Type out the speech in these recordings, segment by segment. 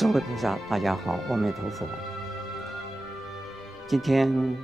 诸位菩萨，大家好，阿弥陀佛。今天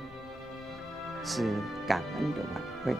是感恩的晚会，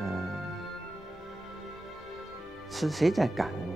嗯、是谁在感恩？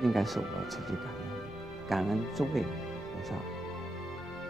应该是我自己感恩，感恩诸位菩萨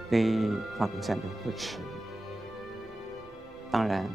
对法鼓山的扶持。当然，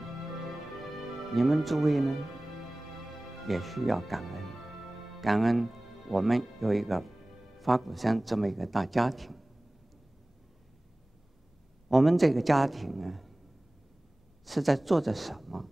你们诸位呢，也需要感恩。感恩我们有一个花果山这么一个大家庭，我们这个家庭呢是在做着什么？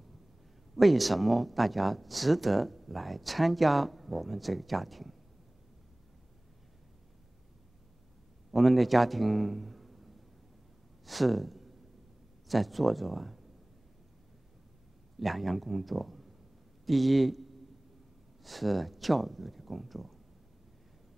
为什么大家值得来参加我们这个家庭？我们的家庭是在做着两样工作，第一。是教育的工作，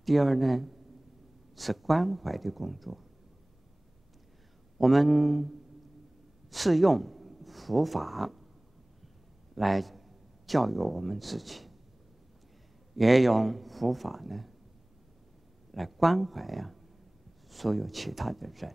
第二呢是关怀的工作。我们是用佛法来教育我们自己，也用佛法呢来关怀呀所有其他的人。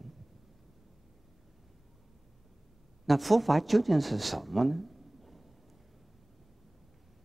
那佛法究竟是什么呢？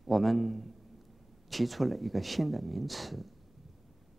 我们。提出了一个新的名词，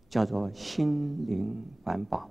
叫做心灵环保。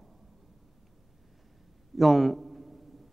用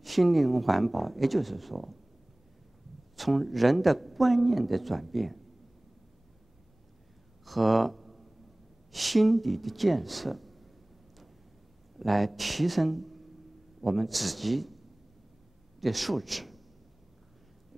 心灵环保，也就是说，从人的观念的转变和心理的建设，来提升我们自己的素质，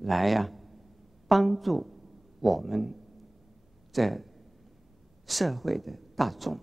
来呀帮助我们。在社会的大众，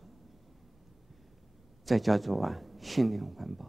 这叫做啊心灵环保。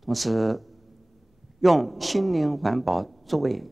同时，用心灵环保作为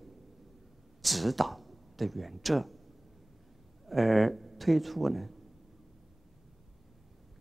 指导的原则，而推出呢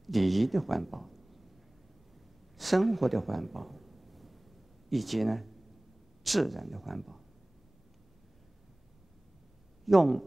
礼仪的环保、生活的环保，以及呢自然的环保，用。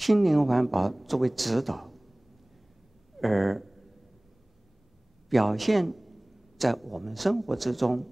心灵环保作为指导，而表现在我们生活之中，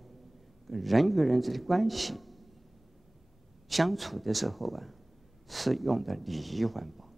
人与人之间的关系相处的时候啊，是用的礼仪环保。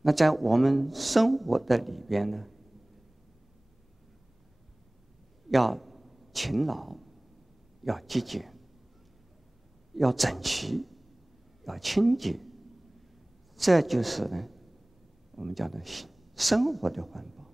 那在我们生活的里边呢，要勤劳，要节俭，要整齐，要清洁。这就是呢，我们讲的生活的环保。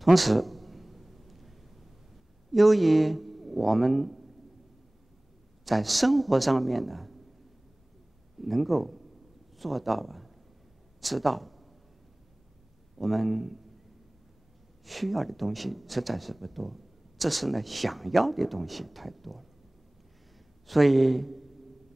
同时，由于我们在生活上面呢，能够做到啊，知道我们需要的东西实在是不多，这是呢想要的东西太多了，所以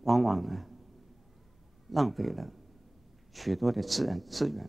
往往呢。浪费了许多的自然资源，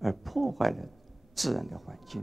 而破坏了自然的环境。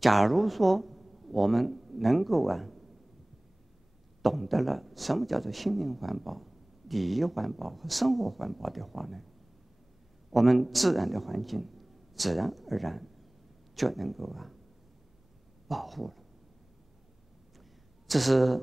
假如说我们能够啊，懂得了什么叫做心灵环保、礼仪环保和生活环保的话呢，我们自然的环境自然而然就能够啊保护了。这是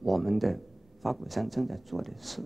我们的花果山正在做的事。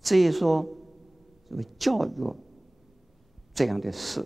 至于说，这个教育这样的事，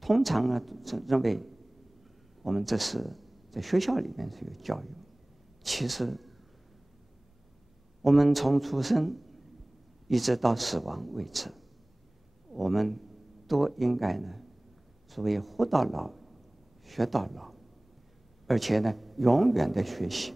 通常呢，认为我们这是在学校里面是有教育。其实，我们从出生一直到死亡为止，我们都应该呢，所谓活到老，学到老，而且呢，永远的学习。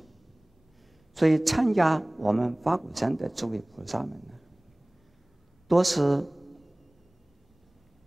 所以，参加我们法鼓山的诸位菩萨们呢。多是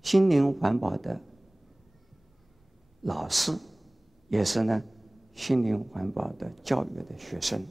心灵环保的老师，也是呢心灵环保的教育的学生。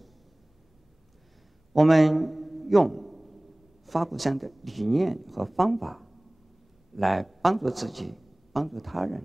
我们用法鼓山的理念和方法来帮助自己，帮助他人，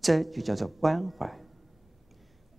这就叫做关怀。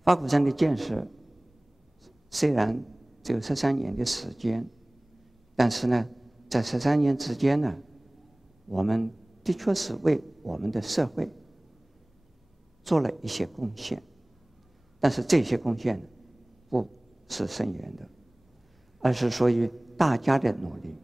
法鼓山的建设虽然只有十三年的时间，但是呢，在十三年之间呢，我们的确是为我们的社会做了一些贡献，但是这些贡献不是深远的。而是属于大家的努力，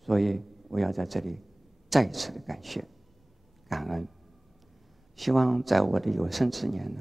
所以我要在这里再一次的感谢、感恩。希望在我的有生之年呢，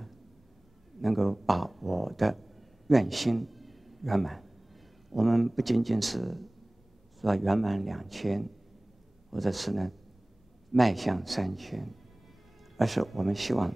能够把我的愿心圆满。我们不仅仅是说圆满两千，或者是呢迈向三千，而是我们希望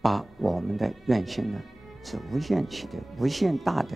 把我们的愿心呢是无限期的、无限大的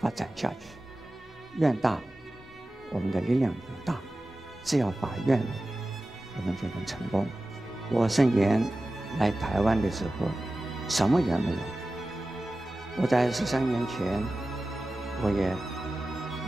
发展下去。愿大，我们的力量就大。只要发愿了，我们就能成功。我圣言来台湾的时候，什么也没有。我在十三年前，我也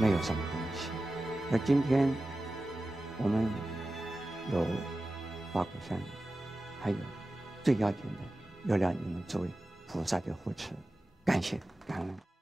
没有什么。那今天，我们有花果山，还有最要紧的，要让你们作为菩萨的护持，感谢感恩。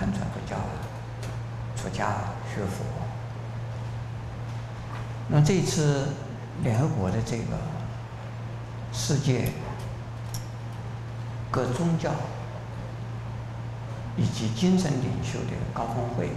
汉传佛教出家学佛。那这次联合国的这个世界各宗教以及精神领袖的高峰会。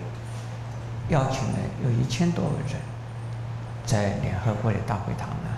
邀请了有一千多个人，在联合国的大会堂呢，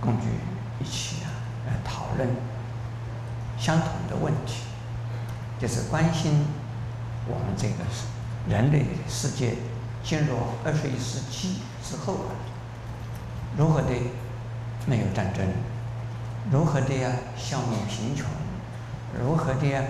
共聚一起啊，来讨论相同的问题，就是关心我们这个人类世界进入二十一世纪之后啊，如何的没有战争，如何的呀消灭贫穷，如何的呀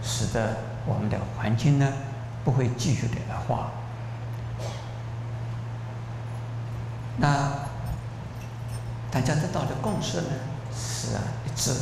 使得我们的环境呢？不会继续的恶化。那大家得到的共识呢是啊一致。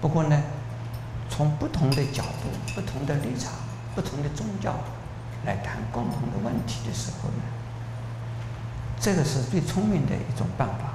不过呢，从不同的角度、不同的立场、不同的宗教来谈共同的问题的时候呢，这个是最聪明的一种办法。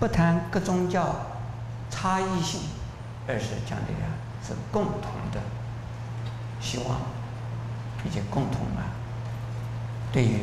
不谈各宗教差异性，而是讲的呀是共同的希望。以及共同啊，对于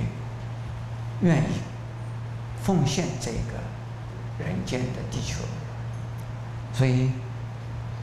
愿意奉献这个人间的地球，所以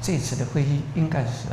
这次的会议应该是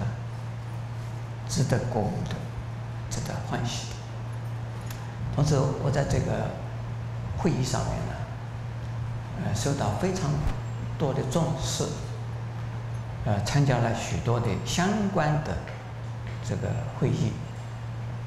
值得鼓舞的，值得欢喜的。同时，我在这个会议上面呢，呃，受到非常多的重视，呃，参加了许多的相关的这个会议。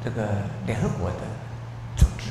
这个联合国的组织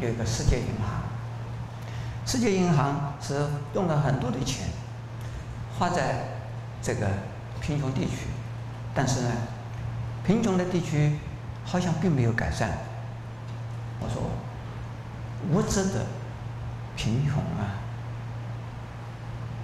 有一个世界银行，世界银行是用了很多的钱花在这个贫穷地区，但是呢，贫穷的地区好像并没有改善。我说，物质的贫穷啊，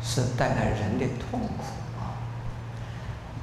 是带来人的痛苦啊，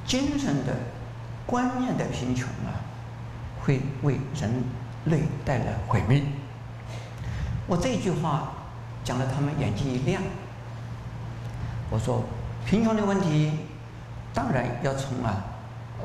精神的观念的贫穷啊。会为人类带来毁灭。我这句话讲的，他们眼睛一亮。我说，贫穷的问题当然要从啊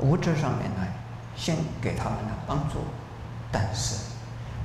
物质上面呢，先给他们呢帮助。但是，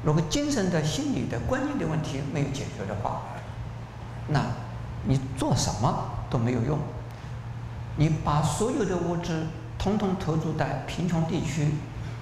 如果精神的、心理的、观念的问题没有解决的话，那你做什么都没有用。你把所有的物质统统投注在贫穷地区。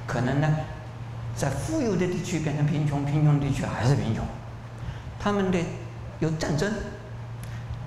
可能呢，在富有的地区变成贫穷，贫穷地区还是贫穷。他们的有战争，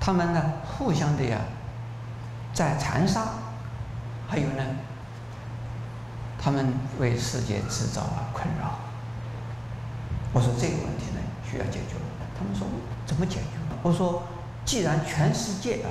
他们呢互相的呀在残杀，还有呢，他们为世界制造了困扰。我说这个问题呢需要解决，他们说怎么解决？我说既然全世界啊，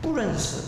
不论是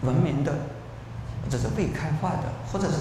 文明的，或者是未开发的，或者是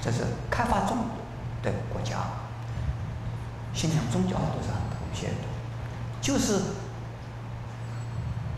这是开发中的国家，信仰宗教都是很普遍的，就是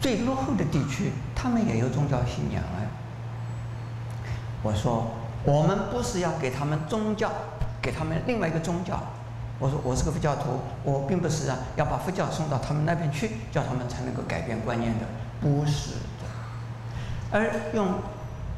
最落后的地区，他们也有宗教信仰啊。我说我们不是要给他们宗教，给他们另外一个宗教。我说我是个佛教徒，我并不是啊要把佛教送到他们那边去，叫他们才能够改变观念的，不是的，而用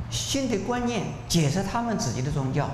新的观念解释他们自己的宗教，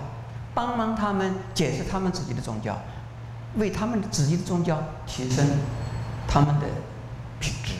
帮忙他们解释他们自己的宗教，为他们自己的宗教提升他们的品质。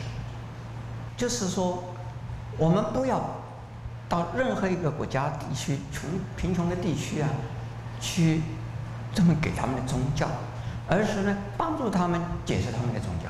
就是说，我们不要到任何一个国家地区穷贫穷的地区啊，去。这么给他们的宗教，而是呢帮助他们解释他们的宗教，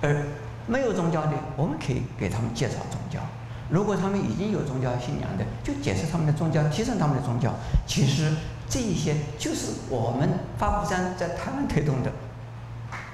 而没有宗教的，我们可以给他们介绍宗教。如果他们已经有宗教信仰的，就解释他们的宗教，提升他们的宗教。其实这一些就是我们发布山在台湾推动的。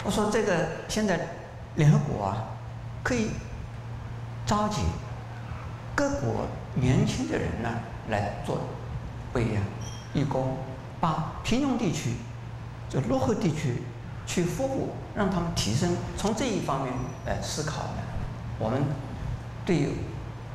我说这个现在联合国啊，可以召集各国年轻的人呢来做为义工。把贫穷地区、就落后地区去服务，让他们提升。从这一方面来思考呢，我们对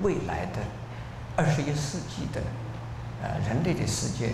未来的二十一世纪的呃人类的世界，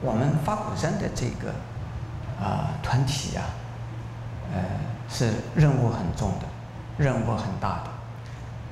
我们发古山的这个啊团体呀，呃是任务很重的，任务很大的，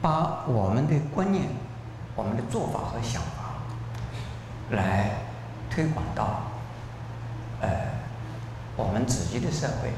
把我们的观念、我们的做法和想法来。推广到，呃，我们自己的社会，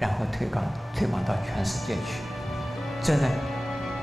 然后推广推广到全世界去，这呢，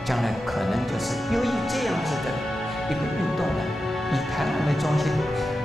将来可能就是由于这样子的一个运动呢，以台湾为中心，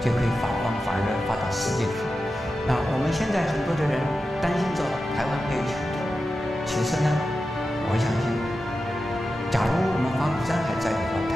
就可以发光发热发到世界去。那我们现在很多的人担心着台湾没有前途，其实呢，我相信，假如我们花果山还在的话，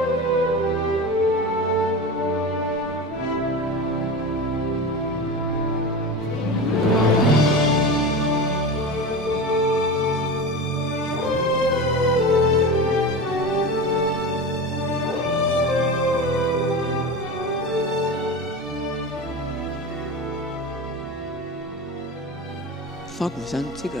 花鼓山这个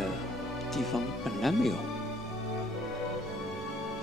地方本来没有，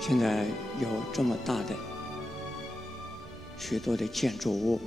现在有这么大的许多的建筑物，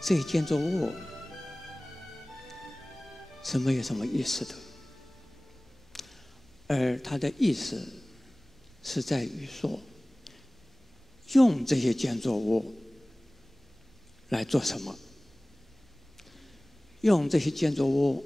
这建筑物是没有什么意思的，而它的意思是在于说，用这些建筑物来做什么？用这些建筑物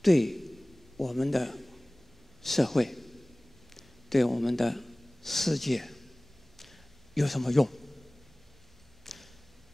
对我们的社会、对我们的世界有什么用？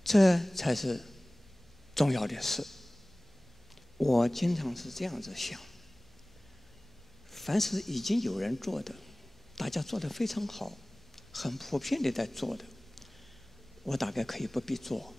这才是重要的事。我经常是这样子想：凡是已经有人做的，大家做的非常好，很普遍的在做的，我大概可以不必做。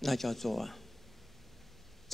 那叫做。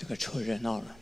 这个凑热闹了，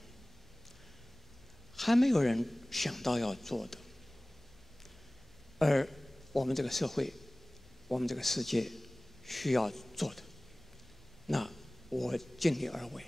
还没有人想到要做的，而我们这个社会，我们这个世界需要做的，那我尽力而为。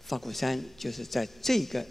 法鼓山就是在这个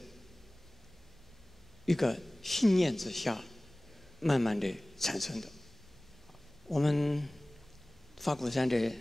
一个信念之下，慢慢的产生的。我们法鼓山的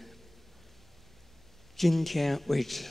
今天为止。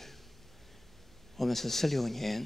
我们是十六年，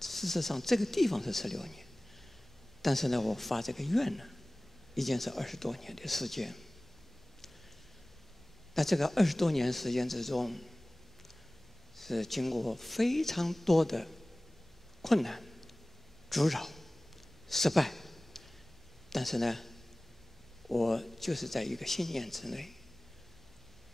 事实上这个地方是十六年，但是呢，我发这个愿呢，已经是二十多年的时间。在这个二十多年时间之中，是经过非常多的困难、阻扰、失败，但是呢，我就是在一个信念之内，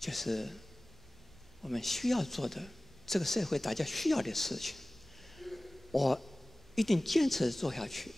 就是我们需要做的。这个社会大家需要的事情，我一定坚持做下去，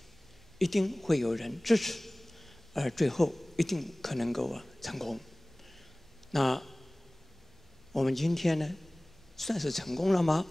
一定会有人支持，而最后一定可能够啊成功。那我们今天呢，算是成功了吗？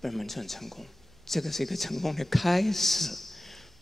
不能算成功，这个是一个成功的开始，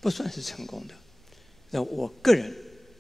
不算是成功的。那我个人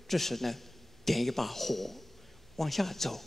只是呢，点一把火往下走，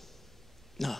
那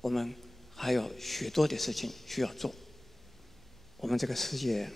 我们。还有许多的事情需要做。我们这个世界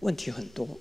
问题很多，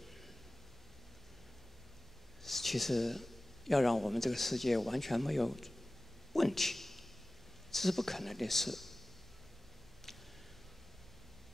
其实要让我们这个世界完全没有问题，这是不可能的事。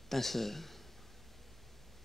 但是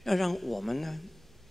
要让我们呢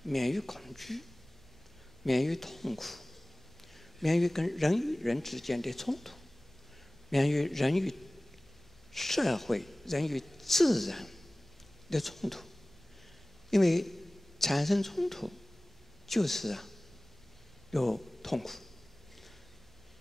免于恐惧，免于痛苦，免于跟人与人之间的冲突。源于人与社会、人与自然的冲突，因为产生冲突就是啊有痛苦，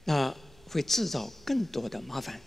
那会制造更多的麻烦，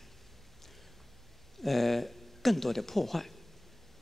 呃，更多的破坏。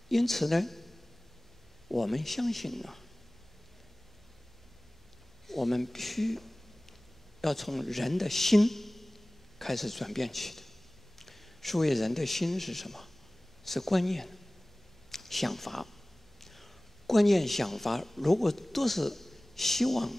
因此呢，我们相信呢，我们必须要从人的心。开始转变起的。所以人的心是什么？是观念、想法。观念、想法如果都是希望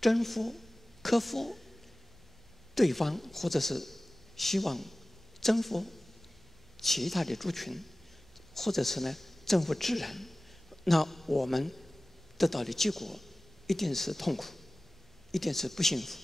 征服、克服对方，或者是希望征服其他的族群，或者是呢征服自然，那我们得到的结果一定是痛苦，一定是不幸福。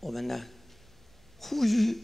我们呢？呼吁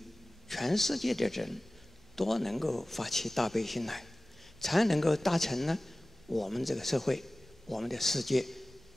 全世界的人都能够发起大悲心来，才能够达成呢我们这个社会、我们的世界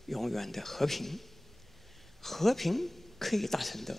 永远的和平。和平可以达成的，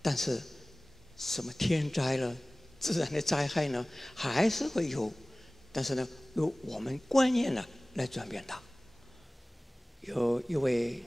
但是什么天灾了、自然的灾害呢，还是会有。但是呢，由我们观念呢来转变它。有一位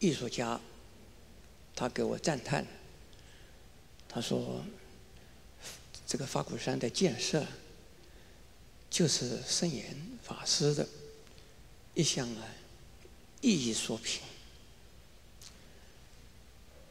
艺术家，他给我赞叹。他说：“这个法鼓山的建设，就是圣严法师的一项啊艺术品。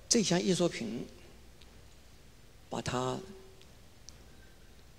这项艺术品，把它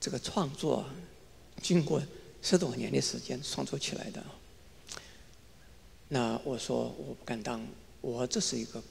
这个创作经过十多年的时间创作起来的。那我说我不敢当，我这是一个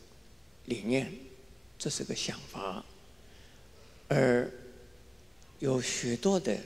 理念，这是个想法。”而有许多的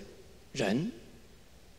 人，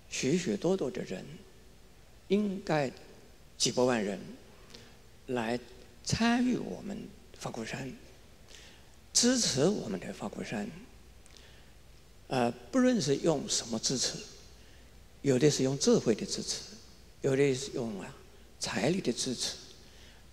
许许多多的人，应该几百万人来参与我们法鼓山，支持我们的法鼓山。呃，不论是用什么支持，有的是用智慧的支持，有的是用啊财力的支持，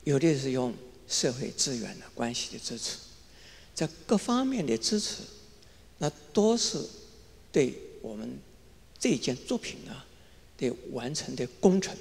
有的是用社会资源的关系的支持。在各方面的支持，那都是对我们这件作品啊的完成的工程，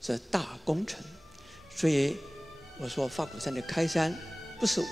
是大工程。所以我说法鼓山的开山不是我，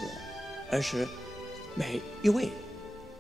而是每一位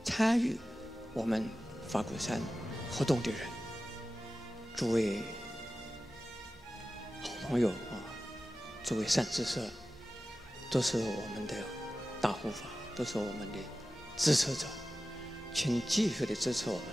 参与我们法鼓山活动的人，诸位好朋友啊，诸位善知识，都是我们的大护法。都是我们的支持者，请继续的支持我们。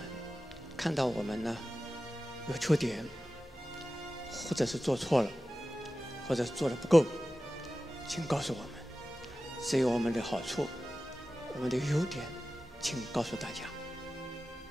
看到我们呢有缺点，或者是做错了，或者做的不够，请告诉我们。只有我们的好处，我们的优点，请告诉大家。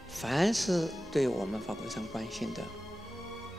凡是对我们法国上关心的，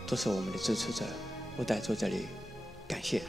都是我们的支持者。我代在这里感谢。